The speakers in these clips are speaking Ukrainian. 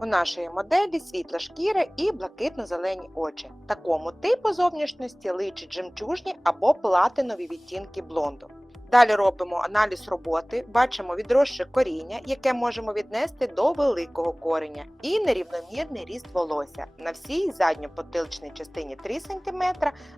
У нашої моделі світла шкіра і блакитно-зелені очі. Такому типу зовнішності личить жемчужні або платинові відтінки блонду. Далі робимо аналіз роботи, бачимо відросше коріння, яке можемо віднести до великого кореня, і нерівномірний ріст волосся на всій задньопотиличній частині 3 см,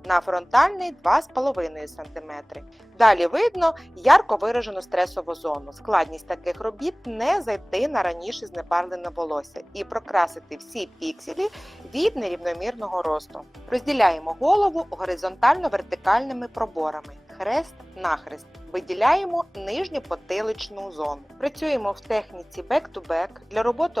на фронтальній 2,5 см. Далі видно ярко виражену стресову зону. Складність таких робіт не зайти на раніше знепарлене волосся і прокрасити всі пікселі від нерівномірного росту. Розділяємо голову горизонтально-вертикальними проборами. Хрест-нахрест. Виділяємо нижню потиличну зону. Працюємо в техніці back-to-back. Для роботи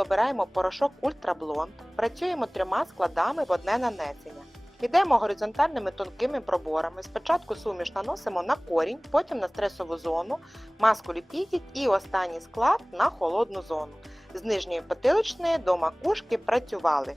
обираємо порошок Blond. Працюємо трьома складами в одне нанесення. Йдемо горизонтальними тонкими проборами. Спочатку суміш наносимо на корінь, потім на стресову зону, маску ліпідіть і останній склад на холодну зону. З нижньої потиличної до макушки працювали.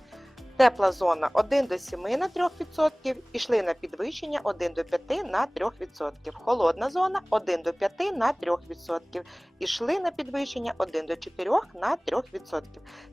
Тепла зона 1 до 7 на 3%, ішли на підвищення 1 до 5 на 3%. Холодна зона 1 до 5 на 3%, ішли на підвищення 1 до 4 на 3%.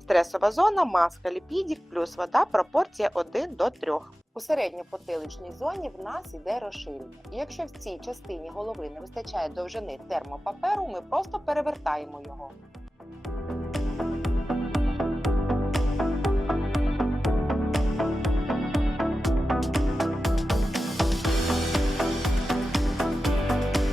Стресова зона, маска ліпідік плюс вода, пропорція 1 до 3. У середньопотиличній зоні в нас йде розширення. І якщо в цій частині голови не вистачає довжини термопаперу, ми просто перевертаємо його.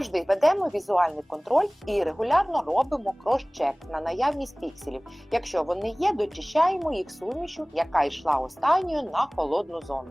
Завжди ведемо візуальний контроль і регулярно робимо крос-чек на наявність пікселів. Якщо вони є, дочищаємо їх сумішу, яка йшла останньою на холодну зону.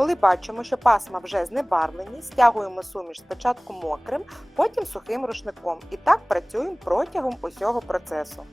Коли бачимо, що пасма вже знебарвлені, стягуємо суміш спочатку мокрим, потім сухим рушником. І так працюємо протягом усього процесу.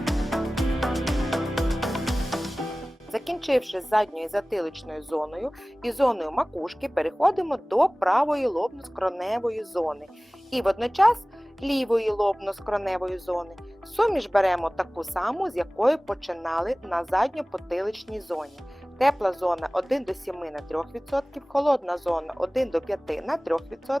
Закінчивши з задньою затиличною зоною і зоною макушки, переходимо до правої лобно-скроневої зони і водночас лівої лобно-скроневої зони. Суміш беремо таку саму, з якої починали на задньопотиличній зоні. Тепла зона 1 до 7 на 3%, холодна зона 1 до 5 на 3%,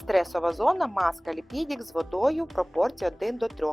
стресова зона маска ліпідік з водою пропорція 1 до 3.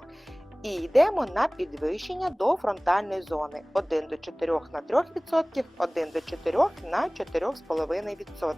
І йдемо на підвищення до фронтальної зони 1 до 4 на 3%, 1 до 4 на 4,5%.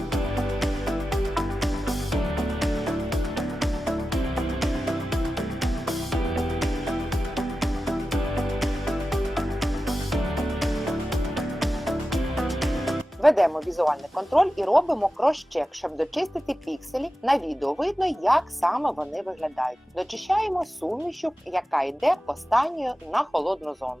Ведемо візуальний контроль і робимо крос-чек, щоб дочистити пікселі. На відео видно, як саме вони виглядають. Дочищаємо сумішу, яка йде останньою на холодну зону.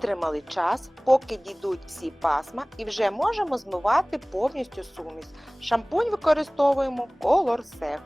Витримали час, поки дійдуть всі пасма, і вже можемо змивати повністю суміш. Шампунь використовуємо Color.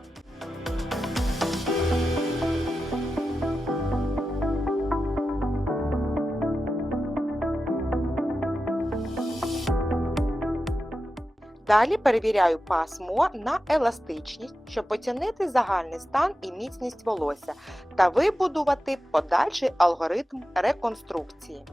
Далі перевіряю пасмо на еластичність, щоб оцінити загальний стан і міцність волосся та вибудувати подальший алгоритм реконструкції.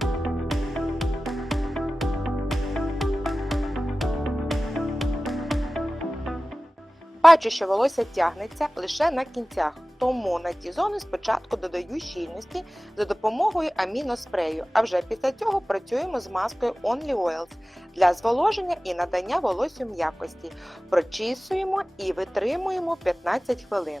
Бачу, що волосся тягнеться лише на кінцях, тому на ті зони спочатку додаю щільності за допомогою аміноспрею, а вже після цього працюємо з маскою Only Oils для зволоження і надання волосю м'якості. Прочісуємо і витримуємо 15 хвилин.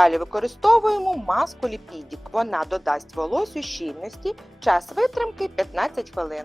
Далі використовуємо маску ліпідік. Вона додасть волосю щільності, час витримки 15 хвилин.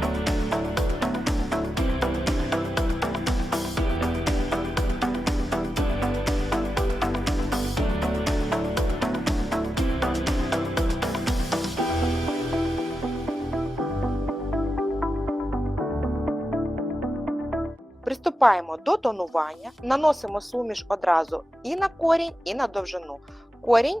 Приступаємо до тонування, наносимо суміш одразу і на корінь, і на довжину. Корінь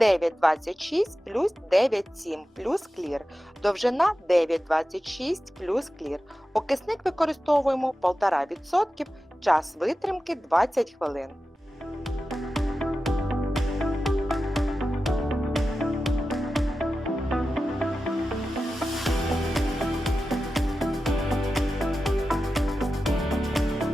9,26 плюс 9,7 плюс клір. Довжина 9,26 плюс клір. Окисник використовуємо 1,5%, час витримки 20 хвилин.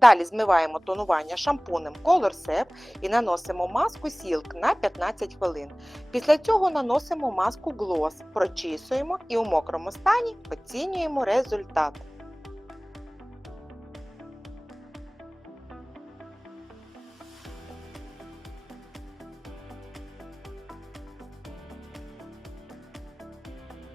Далі змиваємо тонування шампунем Color Sep і наносимо маску Silk на 15 хвилин. Після цього наносимо маску Gloss, прочісуємо і у мокрому стані оцінюємо результат.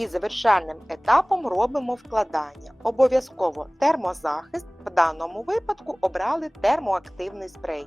І завершальним етапом робимо вкладання. Обов'язково термозахист, в даному випадку обрали термоактивний спрей.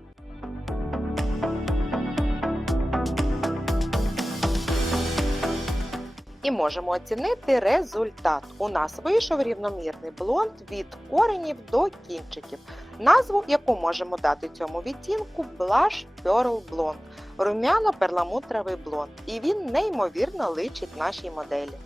І можемо оцінити результат. У нас вийшов рівномірний блонд від коренів до кінчиків. Назву, яку можемо дати цьому відтінку, Blush Pearl Blonde. Румяно-перламутровий блонд. І він неймовірно личить нашій моделі.